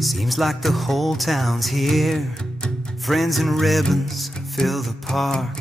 Seems like the whole town's here. Friends and ribbons fill the park.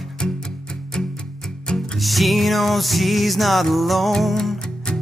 She knows she's not alone.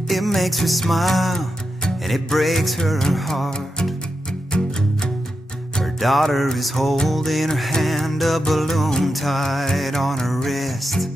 It makes her smile and it breaks her heart. Her daughter is holding her hand, a balloon tied on her wrist.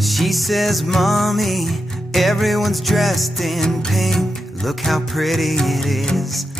She says, Mommy, everyone's dressed in pink. Look how pretty it is.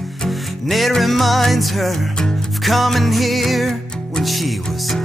And it reminds her of coming here when she was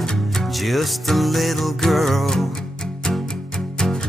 just a little girl.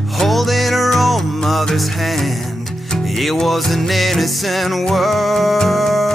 Holding her own mother's hand. It was an innocent world.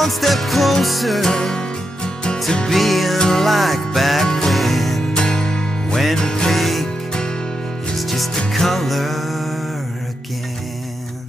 One step closer to being like back when, when pink is just a color again.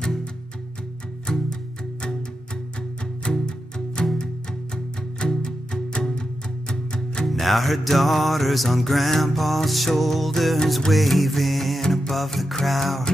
Now her daughter's on grandpa's shoulders, waving above the crowd.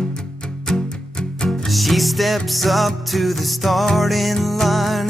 She steps up to the starting line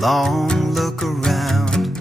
long look around.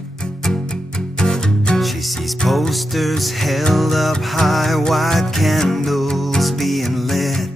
She sees posters held up high, white candles being lit.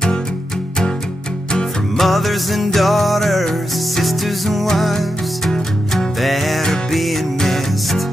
For mothers and daughters, sisters and wives that are being missed.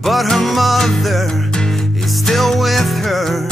But her mother is still with her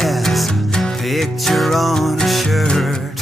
as a picture on her shirt.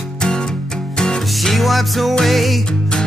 She wipes away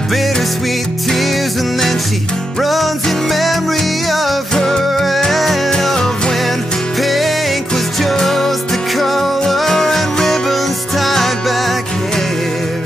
bittersweet tears and then she runs in memory of her and of when pink was just the color and ribbons tied back hair.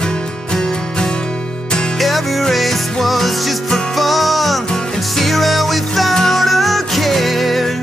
Every race was just for fun and she ran without a care.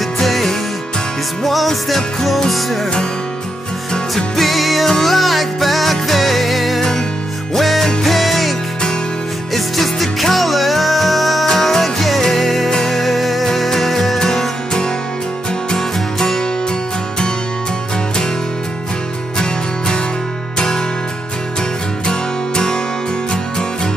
Today is one step closer.